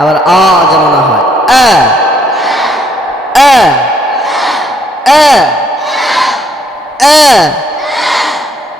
আবার আ যেন না হয়।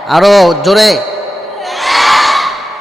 আরও জোরে।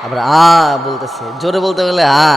আবার আ বলতেছে। জোরে বলতে গেলে আ।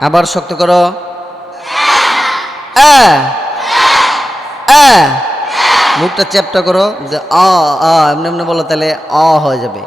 আবার শক্ত করো। মুখটা চ্যাপটা করো যে অ, এমনি এমনি বলো তাহলে অ হয়ে যাবে।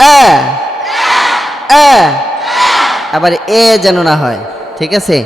আ আ আবার এ যেন না হয়, ঠিক আছে?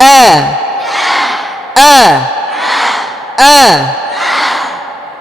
আ আ আ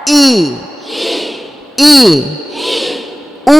ই। ই। উ।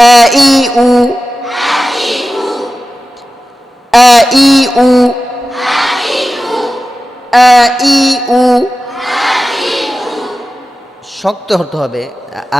আ ই উ। আ ই উ। আ ই উ। শক্ত হতে হবে।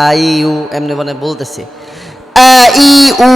আই ই উ এমনি মানে বলতেছে। আ ই উ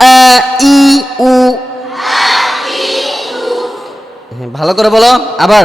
আ ই উ হ্যাঁ ভালো করে বলো, আবার।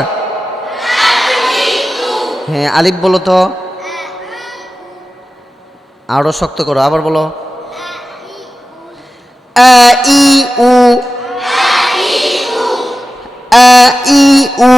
হ্যাঁ আলিফ বলো তো। আরও শক্ত করো, আবার বলো। ই উ ই উ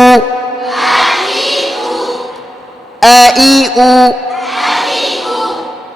আ ই উ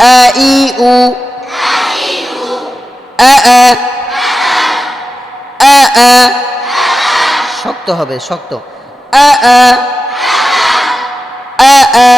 আ ই উ আ আ আ আ শক্ত হবে শক্ত। আ আ আ আ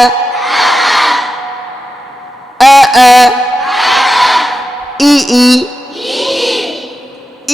আ আ ই ই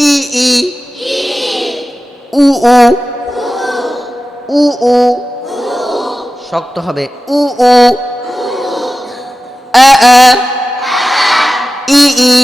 ই ই উ উ উ উ শক্ত হবে। উ উ। আ আ ই ই।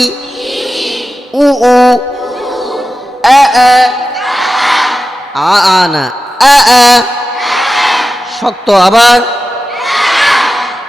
উ উ। আ আ আ আ, না। আ আ শক্ত আবার।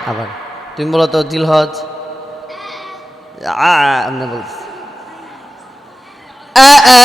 আবার। তুমি বলো তো, জিলহজ। আ আমরা বলছি আ আ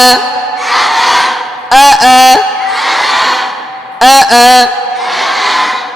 আ আ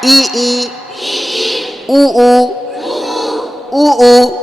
i i. U u. U u.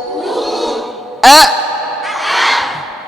A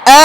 a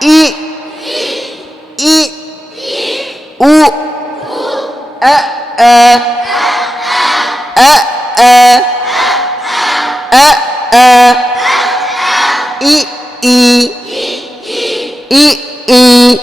i. I. U. A a a a a a i i. I i.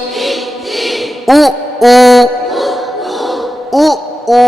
U. U u. উ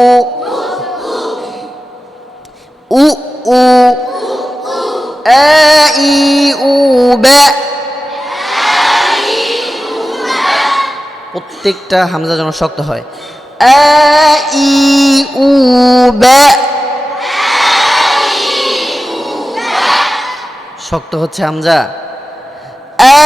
উ উ আ ই উ বে প্রত্যেকটা হামজা যেন শক্ত হয়। আ ই উ বে শক্ত হচ্ছে হামজা। আ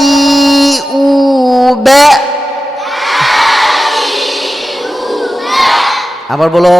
ই উ আবার বলো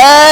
আ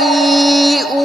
উ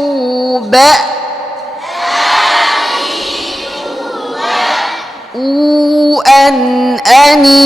উ এন আনি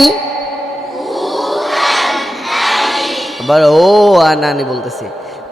আবার ও আনানি বলতেছে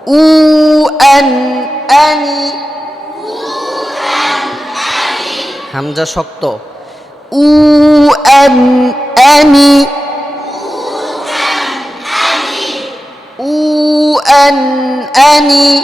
উ এন আনি হামজা শক্ত। উ এন আনি أنأني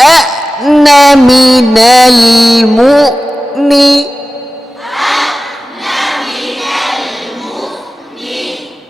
أنا من المؤمن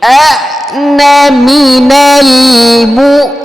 أنا من المؤمن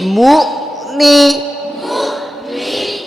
مؤمن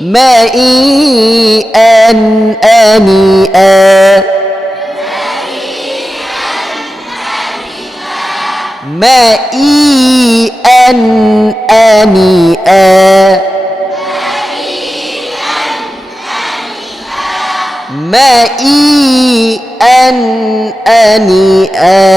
مائي أن أن مَئِيئًا أَنِئًا مَئِيئًا أَنِئًا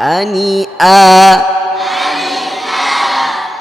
أنيئا.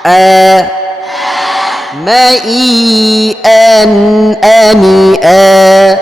أ مئيئا أنيئا.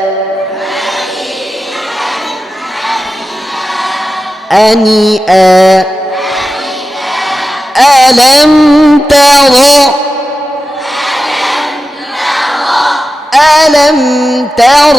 أنيئا ألم تر ألم تر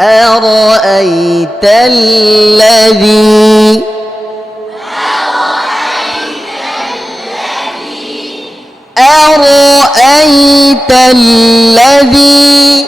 أرأيت الذي أرأيت الذي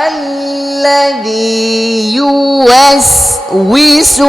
الذي يوسوس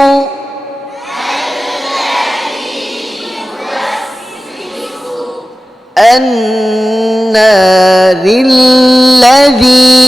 النار الذي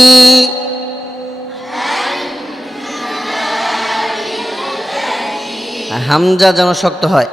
হামজা যেন শক্ত হয়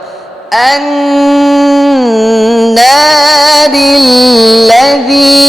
النار الذي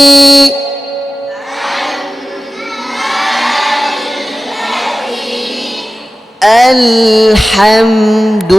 الحمد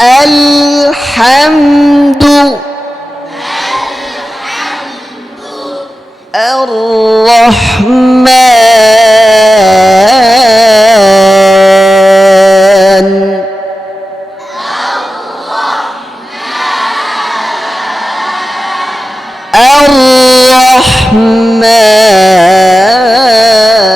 الحمد الرحمن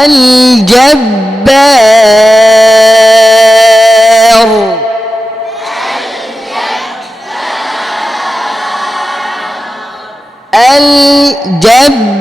الجبار. الجبار.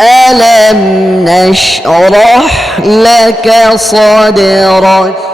ألم نشرح لك صدرك؟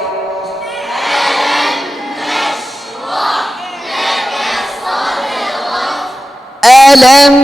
ألم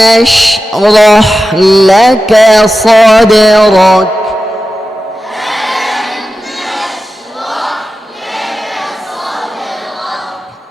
نشرح لك صدرك؟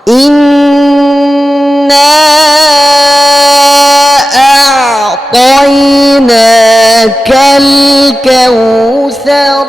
إنا أعطيناك الكوثر.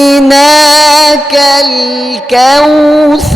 أعطيناك الكوثر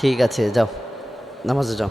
ঠিক আছে যাও নামাজে যাও